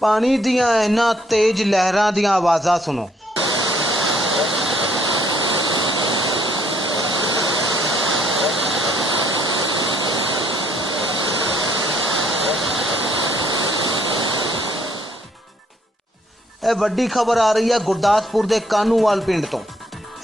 ਪਾਣੀ ਦੀਆਂ ਇਹਨਾਂ ਤੇਜ਼ ਲਹਿਰਾਂ ਦੀਆਂ ਆਵਾਜ਼ਾਂ ਸੁਣੋ। ਇਹ ਵੱਡੀ ਖਬਰ ਆ ਰਹੀ ਹੈ ਗੁਰਦਾਸਪੁਰ ਦੇ ਕਾਨੂੰਵਾਲ ਪਿੰਡ ਤੋਂ।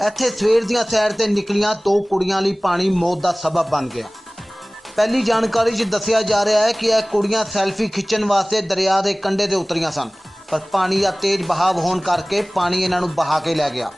ਇੱਥੇ ਸਵੇਰ ਦੀਆਂ ਸੈਰ ਤੇ ਨਿਕਲੀਆਂ ਦੋ ਕੁੜੀਆਂ ਲਈ ਪਾਣੀ ਮੌਤ ਦਾ ਸਬਬ ਬਣ ਗਿਆ। ਪਹਿਲੀ ਜਾਣਕਾਰੀ 'ਚ ਦੱਸਿਆ ਜਾ ਰਿਹਾ ਹੈ ਕਿ ਇਹ ਕੁੜੀਆਂ ਸੈਲਫੀ ਖਿੱਚਣ ਵਾਸਤੇ ਦਰਿਆ ਦੇ ਕੰਢੇ ਤੇ ਉਤਰੀਆਂ ਸਨ, ਪਰ ਪਾਣੀ ਦਾ ਤੇਜ਼ ਬਹਾਵ ਹੋਣ ਕਰਕੇ ਪਾਣੀ ਇਹਨਾਂ ਨੂੰ ਬਹਾ ਕੇ ਲੈ ਗਿਆ।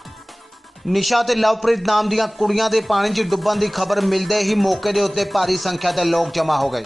ਨਿਸ਼ਾ ਤੇ ਲਵਪ੍ਰੀਤ ਨਾਮ ਦੀਆਂ ਕੁੜੀਆਂ ਦੇ ਪਾਣੀ 'ਚ ਡੁੱਬਣ ਦੀ ਖਬਰ ਮਿਲਦੇ ਹੀ ਮੌਕੇ ਦੇ ਉੱਤੇ ਭਾਰੀ ਸੰਖਿਆ ਤੇ ਲੋਕ ਜਮ੍ਹਾਂ ਹੋ ਗਏ।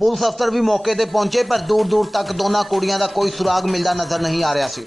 ਪੁਲਿਸ ਅਫਸਰ ਵੀ ਮੌਕੇ ਤੇ ਪਹੁੰਚੇ, ਪਰ ਦੂਰ ਦੂਰ ਤੱਕ ਦੋਨਾਂ ਕੁੜੀਆਂ ਦਾ ਕੋਈ ਸੁਰਾਗ ਮਿਲਦਾ ਨਜ਼ਰ ਨਹੀਂ ਆ ਰਿਹਾ ਸੀ।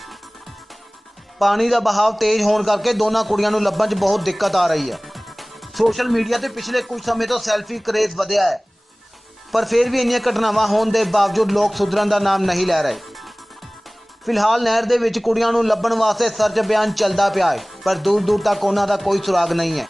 ਪਾਣੀ ਦਾ ਬਹਾਵ ਤੇਜ਼ ਹੋਣ ਕਰਕੇ ਦੋਨਾਂ ਕੁੜੀਆਂ ਨੂੰ ਲੱਭਣ 'ਚ ਬਹੁਤ ਦਿੱਕਤ ਆ ਰਹੀ ਹੈ। ਸੋਸ਼ਲ ਮੀਡੀਆ ਤੇ ਪਿਛਲੇ ਕੁਝ ਸਮੇਂ ਤੋਂ ਸੈਲਫੀ ਕਰੇਜ਼ ਵਧਿਆ ਹੈ। ਪਰ ਫਿਰ ਵੀ ਇੰਨੀਆਂ ਘਟਨਾਵਾਂ ਹੋਣ ਦੇ ਬਾਵਜੂਦ ਲੋਕ ਸੁਧਰਨ ਦਾ ਨਾਮ ਨਹੀਂ ਲੈ ਰਹੇ। ਫਿਲਹਾਲ ਨਹਿਰ ਦੇ ਵਿੱਚ ਕੁੜੀਆਂ ਨੂੰ ਲੱਭਣ ਵਾਸਤੇ ਸਰਚ ਅਭਿਆਨ ਚੱਲਦਾ ਪਿਆ ਹੈ, ਪਰ ਦੂਰ ਦੂਰ ਤੱਕ ਉਹਨਾਂ ਦਾ ਕੋਈ ਸੁਰਾਗ ਨਹੀਂ ਹੈ।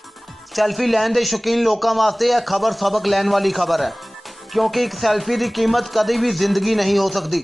ਸੈਲਫੀ ਲੈਣ ਦੇ ਸ਼ੌਕੀਨ ਲੋਕਾਂ ਵਾਸਤੇ ਇਹ ਖਬਰ ਸਬਕ ਲੈਣ ਵਾਲੀ ਖਬਰ ਹੈ, ਕਿਉਂਕਿ ਇੱਕ ਸੈਲਫੀ ਦੀ ਕੀਮਤ ਕਦੇ ਵੀ ਜ਼ਿੰਦਗੀ ਨਹੀਂ ਹੋ ਸਕਦੀ।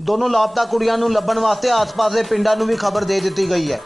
ਦੋਨੋਂ ਲਾਪਤਾ ਕੁੜੀਆਂ ਨੂੰ ਲੱਭਣ ਵਾਸਤੇ ਆਸ-ਪਾਸ ਦੇ ਪਿੰਡਾਂ ਨੂੰ ਵੀ ਖਬਰ ਦੇ ਦਿੱਤੀ ਗਈ ਹੈ।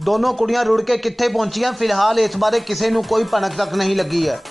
ਦੋਨੋਂ ਕੁੜੀਆਂ ਰੁੜ ਕੇ ਕਿੱਥੇ ਪਹੁੰਚੀਆਂ? ਫਿਲਹਾਲ ਇਸ ਬਾਰੇ ਕਿਸੇ ਨੂੰ ਕੋਈ ਭਣਕ ਤੱਕ ਨਹੀਂ ਲੱਗੀ ਹੈ।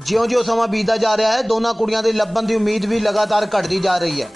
ਜਿਉਂ-ਜਿਉਂ ਸਮਾਂ ਬੀਤਦਾ ਜਾ ਰਿਹਾ ਹੈ, ਦੋਨਾਂ ਕੁੜੀਆਂ ਦੇ ਲੱਭਣ ਦੀ ਉਮੀਦ ਵੀ ਲਗਾਤਾਰ ਘਟਦੀ ਜਾ ਰਹੀ ਹੈ।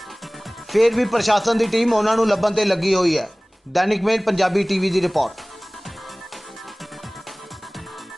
ਫਿਰ ਵੀ ਪ੍ਰਸ਼ਾਸਨ ਦੀ ਟੀਮ ਉਹਨਾਂ ਨੂੰ ਲੱਭਣ ਤੇ ਲੱਗੀ ਹੋਈ ਹੈ। ਦੈਨਿਕ ਮੇਲ, ਪੰਜਾਬੀ ਟੀਵੀ ਦੀ ਰਿਪੋਰਟ।